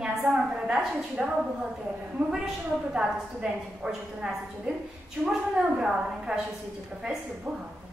дня! З вами передача Чудова бухгалтерія. Ми вирішили питати студентів о 14.1, чому ж вони обрали найкращу у світі професію бухгалтер.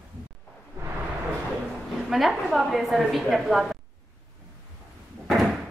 Мене приваблює заробітня плата.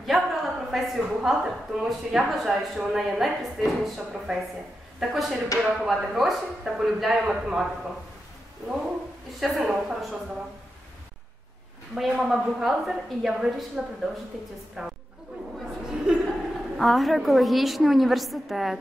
Я обрала професію бухгалтер, тому що я вважаю, що вона є найпрестижніша професія. Також я люблю рахувати гроші та полюбляю математику. Ну, і ще ЗНО хорошо здала. Моя мама бухгалтер, і я вирішила продовжити цю справу. Агроекологічний університет.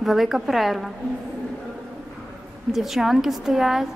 Велика перерва. Дівчонки стоять.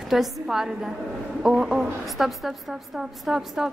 Хтось з пари йде. О, о, стоп, стоп, стоп, стоп, стоп, стоп.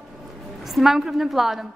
Знімаємо крупним планом.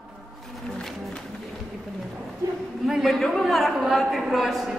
Ми любимо рахувати гроші.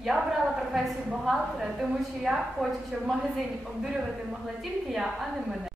Я обрала професію бухгалтера, тому що я хочу, щоб в магазині обдурювати могла тільки я, а не мене.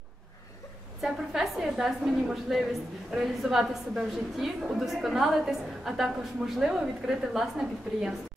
Ця професія дасть мені можливість реалізувати себе в житті, удосконалитись, а також можливо відкрити власне підприємство.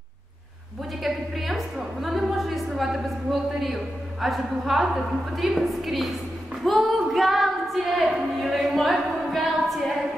Будь-яке підприємство воно не може існувати без бухгалтерів, адже бухгалтер він потрібен скрізь. Бухгалтер, милый мой бухгалтер,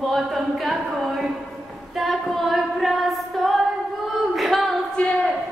вот он какой, такой простой бухгалтер.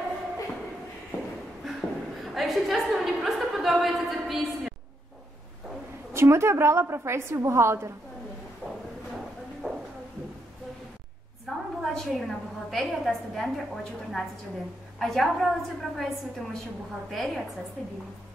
А якщо чесно, мені просто подобається ця пісня. Чому ти обрала професію бухгалтера? З вами була чарівна бухгалтерія та студенти о 14.1. А я обрала цю професію, тому що бухгалтерія це стабільність.